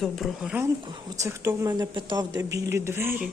Доброго ранку. Оце хто в мене питав, де білі двері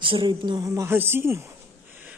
з рибного магазину.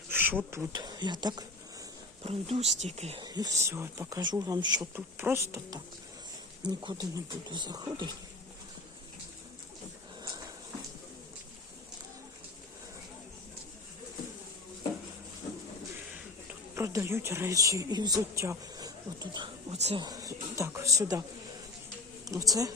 Що тут? Я так пройду стільки і все. Покажу вам, що тут просто так. Нікуди не буду заходити. Тут продають речі і взуття. Отут, оце так, сюди. Оце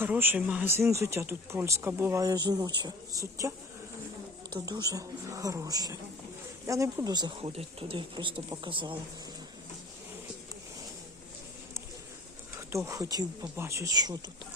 хороший магазин взуття. Тут польська буває жіноче взуття. То дуже хороше. Я не буду заходити туди, просто показала. Хто хотів побачити, що тут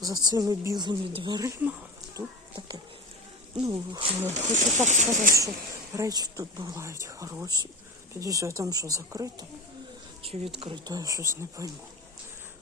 за цими білими дверима, тут таке. Ну, хочу так сказати, що речі тут бувають хороші. Підійшли там, що закрито чи відкрито, я щось не пойму.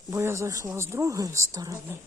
Бо я зайшла з другої сторони.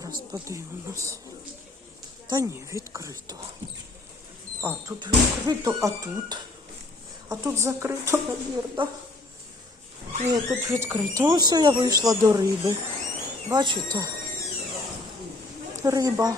Зараз подивимось. Та ні, відкрито. А, тут відкрито, а тут. А тут закрито, навірно. Ні, тут відкрито. Ось я вийшла до риби. Бачите? Риба.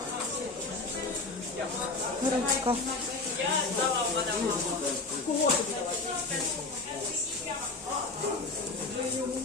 Рибка.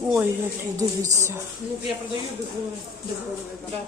Ой, які дивіться. Ну, я продаю без голови. Без голови, да.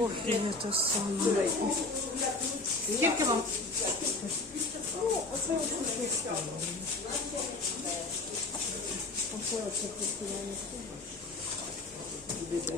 Ох, і це саме. Скільки вам?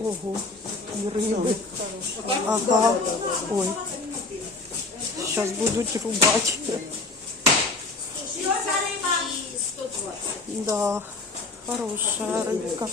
Ого, і риби. Ага. Ой. Зараз будуть рубати. Да, хорошая рыбка.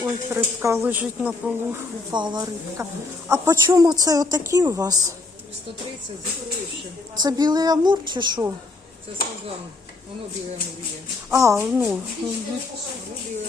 Ой, рибка лежить на полу, упала рибка. А по чому це отакі у вас? 130 закривши. Це білий амур чи що? Це сазан. Воно біле муріє. А, ну, Воно біле муріє.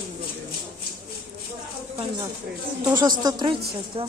понятно. Тоже 130, да?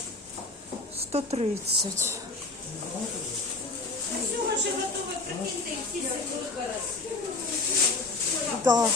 130. Да.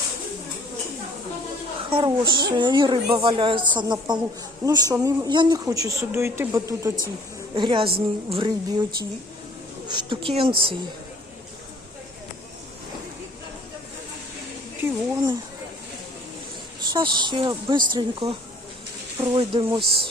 Хорошие. І риба валяється на полу. Ну що, я не хочу сюди йти, бо тут оці грязні в рибі оті штукенці. Піони. Зараз ще швидко пройдемось.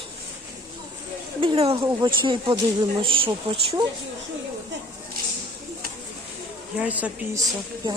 Біля овочей подивимось, що почу. Яйця 55.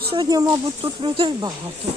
Сьогодні, мабуть, тут людей багато.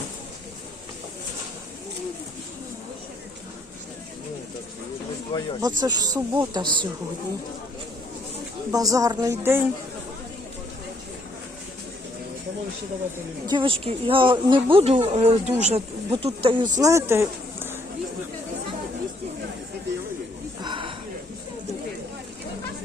Бо це ж субота сьогодні. Базарний день. Дівчатки, я не буду е, дуже, бо тут, е, знаєте,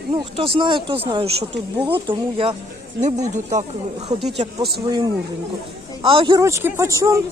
ну хто знає, то знає, що тут було, тому я не буду так ходити, як по своєму ринку. А огірочки по чому?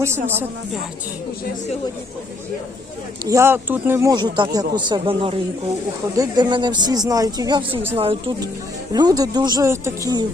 85. Я тут не можу так, як у себе на ринку ходити, де мене всі знають, і я всіх знаю. Тут люди дуже такі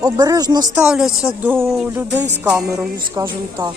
обережно ставляться до людей з камерою, скажімо так.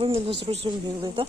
Ви мене зрозуміли, так?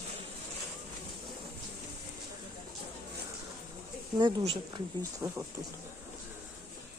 Не дуже привітливо тут.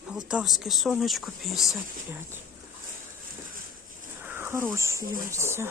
Полтавське сонечко 55. Хороші яйця.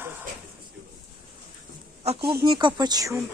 А клубника почем?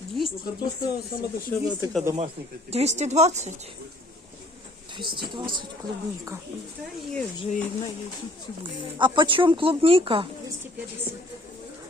200. Картошка саме дешева, така домашня. 220? 220 клубника. Та є вже на є тут. А почем клубника? 250.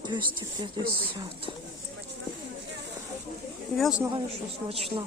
250. Я знаю, що йти.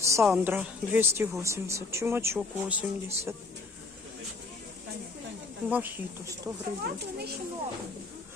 Сандра 280, чумачок 80. Мохито 100 гривень.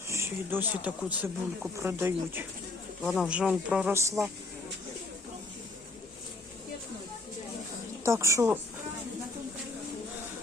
Ще й досі таку цибульку продають. Вона вже проросла. Так що.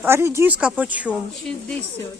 А редиска по чому? 60.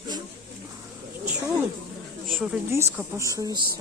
Чули? Що редиска по 60.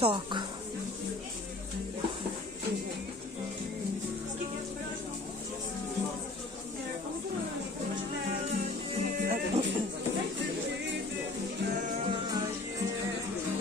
Так.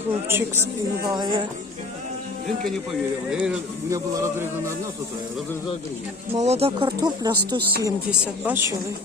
Хлопчик співає. Жінка не поверила. Я, у меня была разрезана одна сухая, разрезала другую. Молода картопля 170, бачили?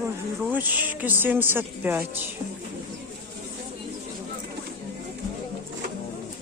Огірочки 75.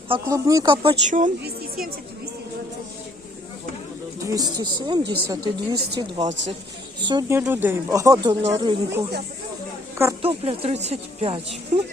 А клубника почем? 270 220. 270 і 220. Сьогодні людей багато на ринку. Картопля 35. Ну,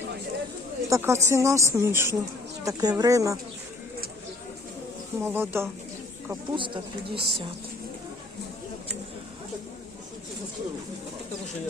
така ціна смішна. Таке время молода. Капуста 50.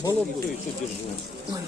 Ой.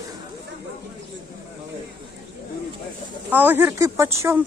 А огірки почем?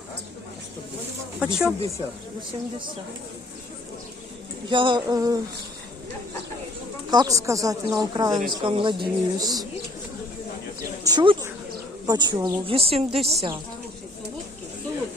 Почем? 80. 80. Я, э, как сказать на украинском, надеюсь. Чуть почему? 80.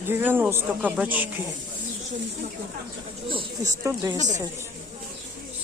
90 кабачки. І 110.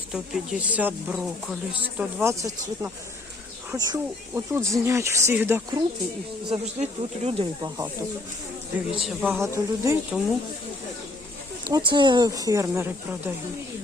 150 брокколі, 120 цвітна. Хочу отут зняти завжди крупи і завжди тут людей багато. Дивіться, багато людей, тому оце фермери продають.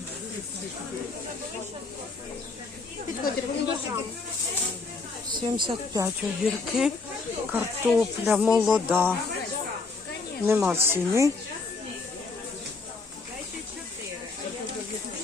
Підходить 75 огірки, картопля молода. Нема ціни.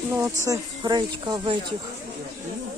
Ну, це редька в этих.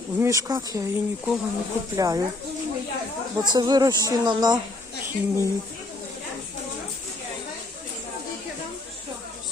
В мішках я її ніколи не купляю. Бо це вирощено на хімії.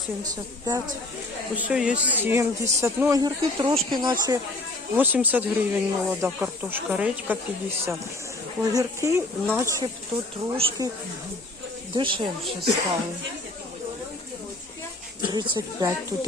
75. Усе є 70. Ну, огірки трошки, наче 80 гривень молода картошка, редька 50. Огірки начебто трошки дешевше стали. 35 тут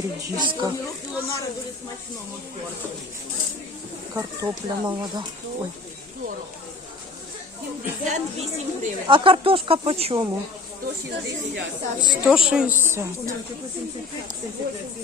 редиска. Картопля молода. Ой. 78 гривень. А картошка по чому? 160.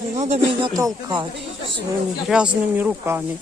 Не надо меня толкать своими грязными руками.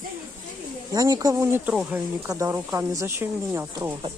Я никого не трогаю никогда руками. Зачем меня трогать?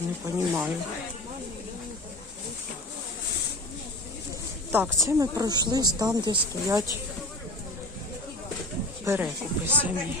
Не понимаю. Так, це ми пройшли там, де стоять перекупи самі.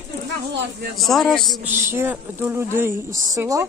Зараз ще до людей із села,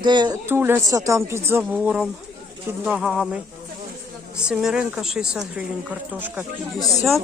де туляться там під забором, під ногами. Семеренка 60 гривень, картошка 50,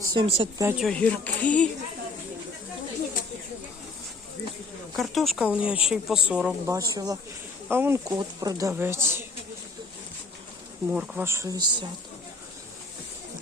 75 огірки. Картошка у неї ще й по 40 бачила, а вон кот продавець. Морква 60.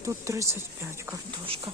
Тут 35 картошка.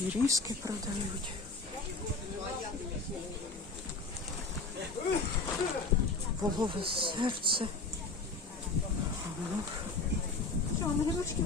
І різки продають. Волове серце.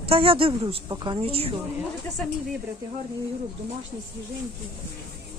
Та я дивлюсь поки нічого. Можете самі вибрати гарний огірок, домашній, свіженький.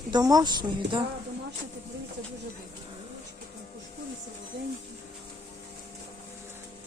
Домашній, так? Да? Домашній теплиця дуже добре. Шкурі, солоденькі.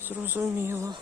Зрозуміло.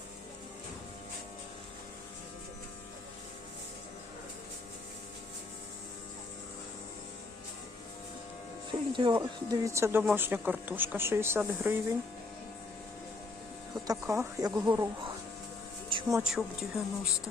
Дивіться, домашня картошка 60 гривень. Отака, як горох. Чумачок 90.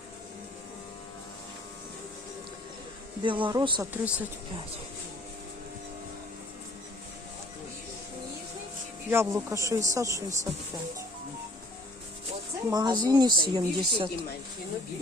Білороса 35. Яблука 60-65. В магазині 70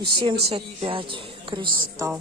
і 75 кристал.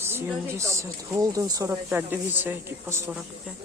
70. Голден 45. Дивіться, які по 45.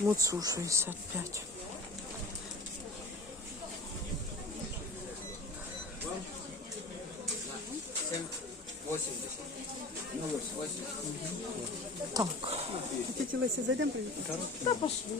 Муцу 65. Так. Тетя Леся, зайдемо? Та пошли.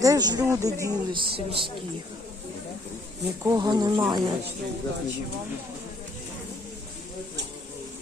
Де ж люди ділись сільські? Нікого немає.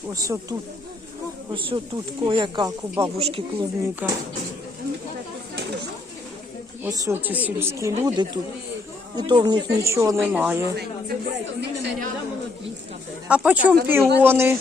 Ось отут, ось отут кое-як у бабушки клубніка. Ось ці сільські люди тут. І то в них нічого немає. А по чому піони?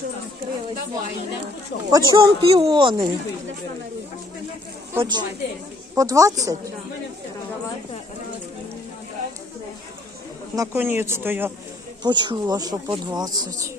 По чому піони? По 20? Наконець-то я почула, що по 20.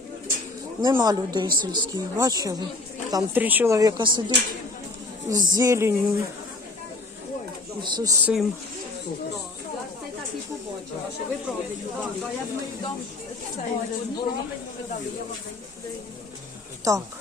Нема людей сільських, бачили? Там три чоловіка сидять з зеленю і з усім. Так,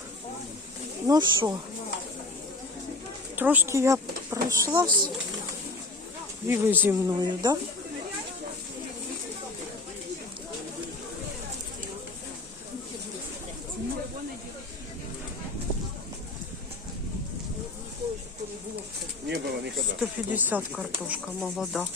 ну що, трошки я пройшлась, і ви зі мною, да? 150 картошка молода.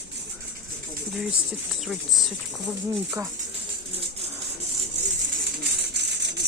230 клубника.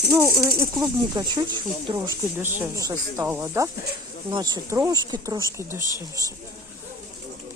Ну, і клубника чуть-чуть трошки дешевше стала, да? Наче трошки, трошки дешевше.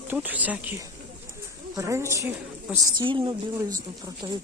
Тут всякі речі, постільну білизну продають.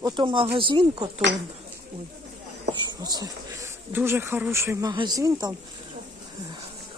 Ото магазин Котон. Ой, що це? Дуже хороший магазин, там е,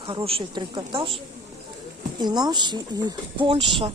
хороший трикотаж. І наші, і Польща,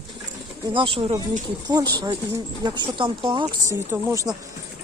і наш виробник, і Польща. І якщо там по акції, то можна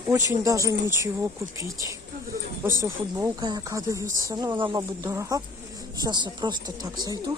дуже даже нічого купити. Ось футболка, яка дивіться. Ну, вона, мабуть, дорога. Зараз я просто так зайду.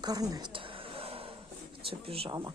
Карнет. Це піжама.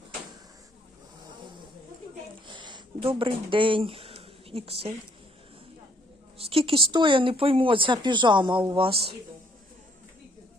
Добрий день. XL. Скільки стоїть, не пойму, ця піжама у вас.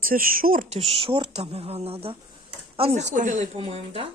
Це шорти з шортами вона, да? А ну. Заходили, по-моєму, да?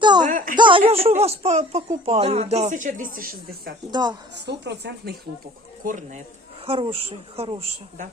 Да, да, я ж у вас по- покупаю, Да, да. 1260. Да, Стопроцентний хлопок. Корнет. хороший, хороший, Да.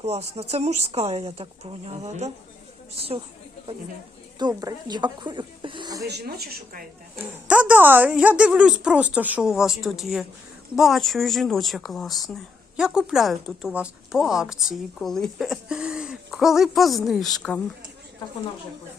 класно. Це мужська, я так поняла, да? Все, добре, дякую. А ви жіночі шукаєте? Та да, я дивлюсь просто, що у вас тут є. Бачу, і жіноче класне. Я купляю тут у вас по акції, коли, коли по знижкам. Так вона вже познає.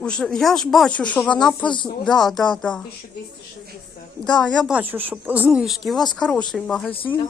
Уже, я ж бачу, що вона по да, да, да. 1260. Да, я бачу, що по- знижки. У вас хороший магазин.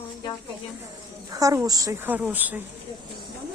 Хороший, хороший.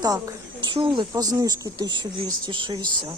Так, чули по знижці 1260.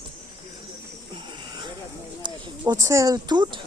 Оце тут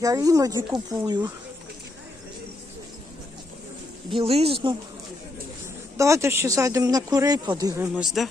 я іноді купую білизну. Давайте ще зайдемо на курей, подивимось, да?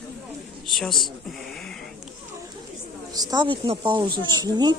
Зараз. Ставить на паузу чи ні?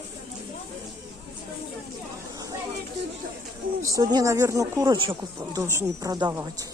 Сьогодні, мабуть, курочок повинні продавати.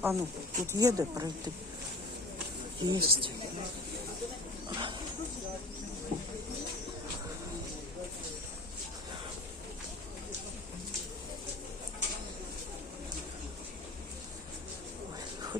А ну, тут є де пройти. Єсть.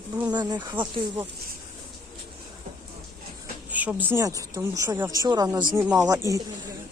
Хоч би мене хватило, щоб зняти, тому що я вчора назнімала і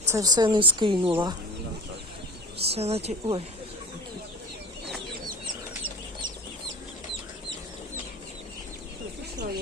це все не скинула. Все на ті... Ой.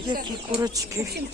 Які курочки?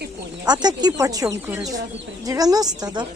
А такі почем курочки? 90, да?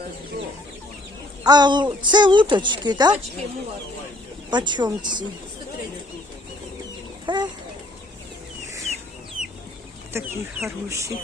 А це уточки, да? Почем ці? Такі хороші.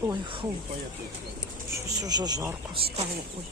Ой, фу. Щось уже жарко стало. Ой.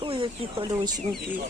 Ой, які хорошенькі.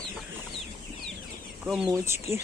Комочки.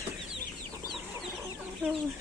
Ой.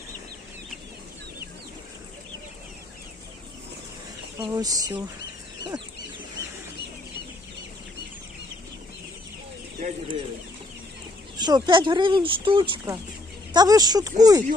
А ось все. Що, 5 гривень штучка? Та ви ж шуткуєте?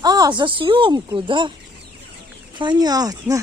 А, за съемку, да? Понятно.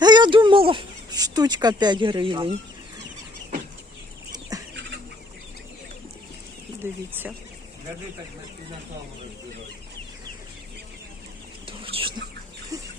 А я думала, Штучка 5 гривень. Дивіться. Точно.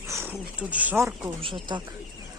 Фу, тут жарко вже так.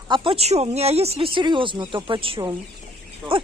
А почем? Не, а если серьезно, то почем? Ой,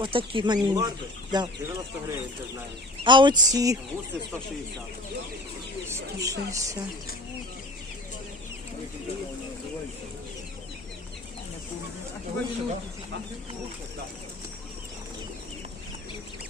отакі маленькі. Да. 90 гривень, ти знаєш. А оці? Гуси 160. 160.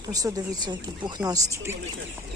Ось дивіться, які пухнастики,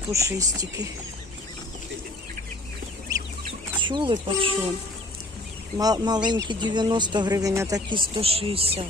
пушистики. Чули по? Ма- Маленькі 90 гривень, а такі 160.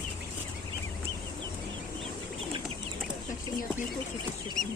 Так що ніяк не хочу, то ще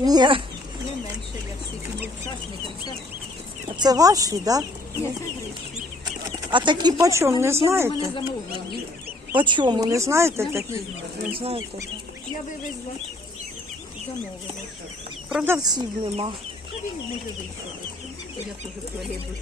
Ні, не менше, як скільки був шашник, а це а це ваші, так? Да? ні, це гречки. А такі по чому, не знаєте? По чому, не знаєте такі? Не знаєте? Я вивезла, замовила. Продавців нема. Він може вийшов. Я теж тролейбус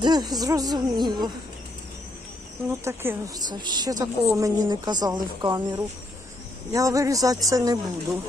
тут зрозуміло. Ну таке це. Ще такого мені не казали в камеру. Я вирізати це не буду.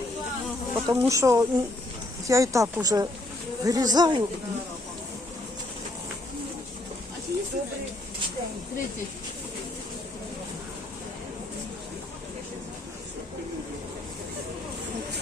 Тому що я і так уже вирізаю.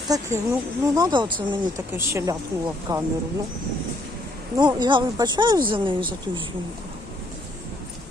Таке, ну, ну треба оце мені таке ще ляпнуло в камеру. Ну, ну я вибачаюсь за нею, за ту жінку.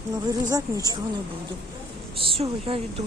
Ну вирізати нічого не буду. Все, я йду.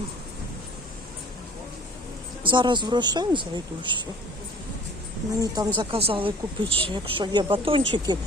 Зараз в Рошен зайду ще. Мені там заказали купити, якщо є батончики,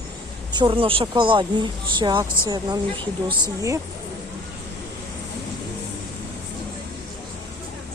чорно-шоколадні, ще акція на Міфідос є.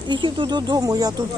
І їду додому, я тут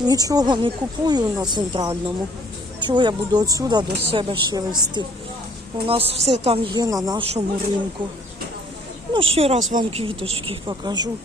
нічого не купую на центральному. Чого я буду отсюда до себе ще вести? У нас все там є на нашому ринку. Ну, ще раз вам квіточки покажу.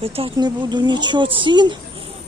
Питати не буду нічого цін,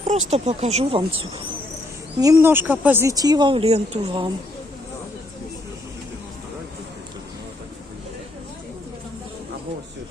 просто покажу вам цю. Немножко позитива в ленту вам.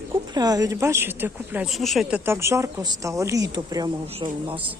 Купляють, бачите, купляють. Слушайте, так жарко стало. Літо прямо вже у нас.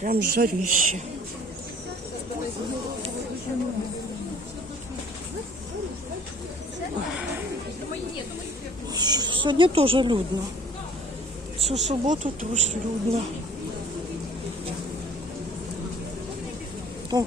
Прям жаріще. Сьогодні теж людно. Цю суботу теж людно. О.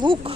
Лук.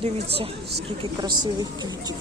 Дивіться, скільки красивих квітів.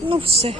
Ну все.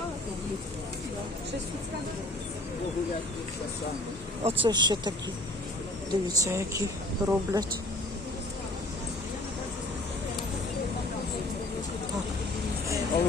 Оце ще такі. Дивіться, які роблять.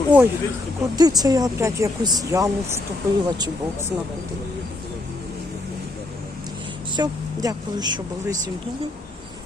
Ой, куди це я опять якусь яму вступила чи зна куди. Все, дякую, що були зі мною.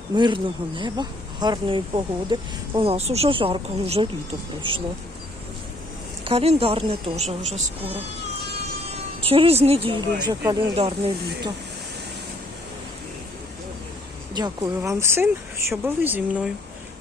Мирного неба, гарної погоди. У нас уже жарко, вже літо пройшло. Календарне теж вже скоро. Через неділю вже календарне літо. Дякую вам всім, що були зі мною.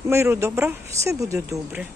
Миру добра, все буде добре.